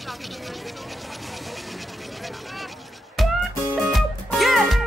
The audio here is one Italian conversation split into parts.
Yeah,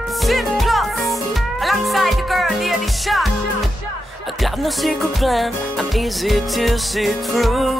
Sin Plus, alongside the girl Lady Shot. I got no secret plan, I'm easy to see through.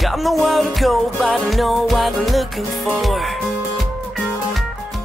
Got nowhere to go, but I know what I'm looking for.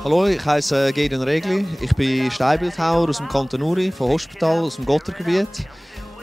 Hallo, ich eh, heiße Gideon Regli. Ich bin Steinbildhauer aus dem Kanton Uri, vom Hospital, aus dem Gottergebiet.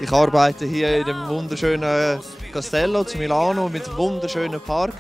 Ich arbeite hier in dem wunderschönen Castello zu Milano mit einem wunderschönen Park.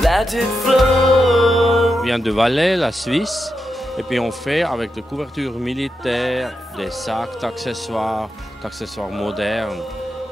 Let it flow. Vient de Valais, la Suisse, et puis on fait avec des couvertures militaires, des sacs d'accessoires, d'accessoires modernes,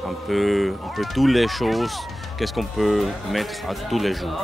un peu, un peu toutes les choses, qu'est-ce qu'on peut mettre à tous les jours.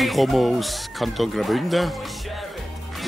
Ich komme aus Kanton Graubünden.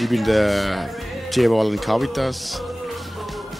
Ich bin der Ceval in Cavitas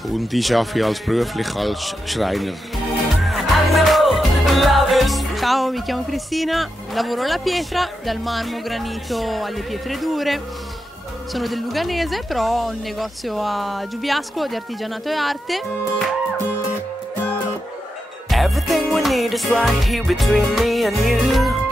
und ich arbeite als beruflich als Schreiner. Ciao, mi chiamo Cristina, lavoro alla pietra, dal marmo granito alle pietre dure. Sono del Luganese, però ho un negozio a Giubiasco di artigianato e arte. Everything we need is right here between me and you.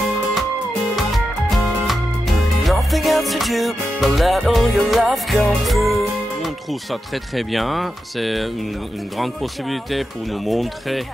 Nothing else to do but let all your love come through. Nous, on trouve ça très très bien. C'est une, une grande possibilité pour nous montrer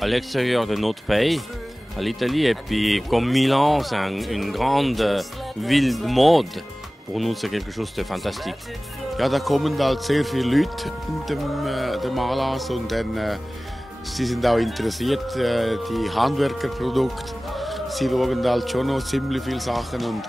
à l'extérieur de notre pays, à l'Italie. Et puis, comme Milan, c'est un- une grande ville de mode, pour nous, c'est quelque chose de fantastique. Ja, da kommen halt sehr viele Leute in dem, äh, dem Anlass und dann, äh, sie sind auch interessiert, äh, die Handwerkerprodukte. Sie schauen halt schon noch ziemlich viele Sachen und,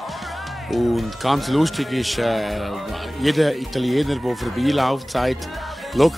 und ganz lustig ist, äh, jeder Italiener, der vorbeiläuft, sagt,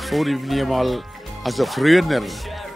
vorhin bin ich mal, also früher,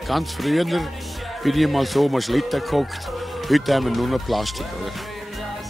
ganz früher, bin ich mal so mal Schlitten geguckt, heute haben wir nur noch Plastik, oder?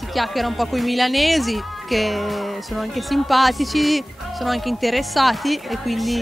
Si chiacchiera un po' con i milanesi che sono anche simpatici, sono anche interessati e quindi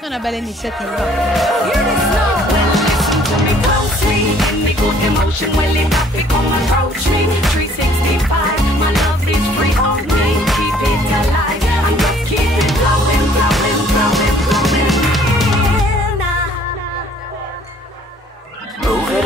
è una bella iniziativa.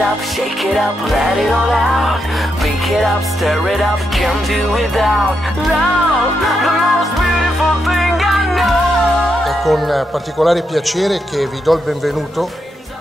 Up, shake it up, let it all out. Wake it up, stir it up, can't do without love. The most beautiful thing I know. È con particolare piacere che vi do il benvenuto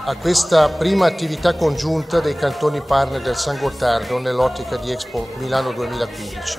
a questa prima attività congiunta dei cantoni partner del San Gottardo nell'ottica di Expo Milano 2015.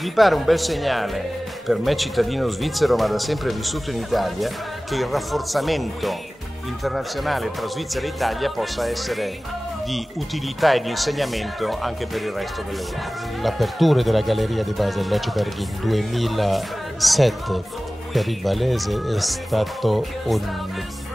Mi pare un bel segnale per me cittadino svizzero ma da sempre vissuto in Italia che il rafforzamento internazionale tra Svizzera e Italia possa essere di utilità e di insegnamento anche per il resto dell'Europa. L'apertura della Galleria di Basel Loceberg in 2007 per il Valese è stato un,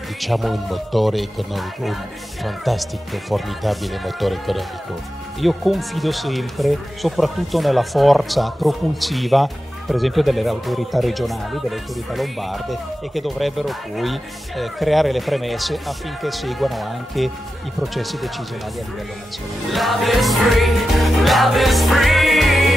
diciamo, un motore economico, un fantastico, formidabile motore economico. Io confido sempre, soprattutto nella forza propulsiva, per esempio delle autorità regionali, delle autorità lombarde e che dovrebbero poi eh, creare le premesse affinché seguano anche i processi decisionali a livello nazionale. Love is free, love is free,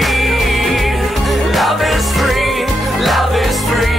love is free, love is free,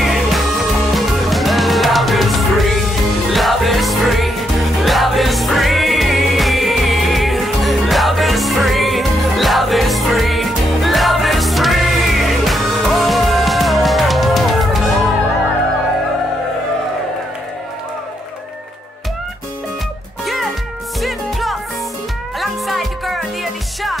Shot.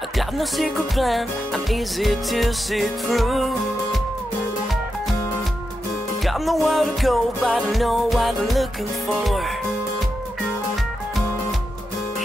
I got no secret plan, I'm easy to see through. Got nowhere to go, but I know what I'm looking for.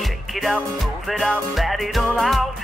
Shake it up, move it up, let it all out.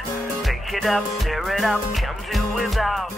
Pick it up, stir it up, can't do without.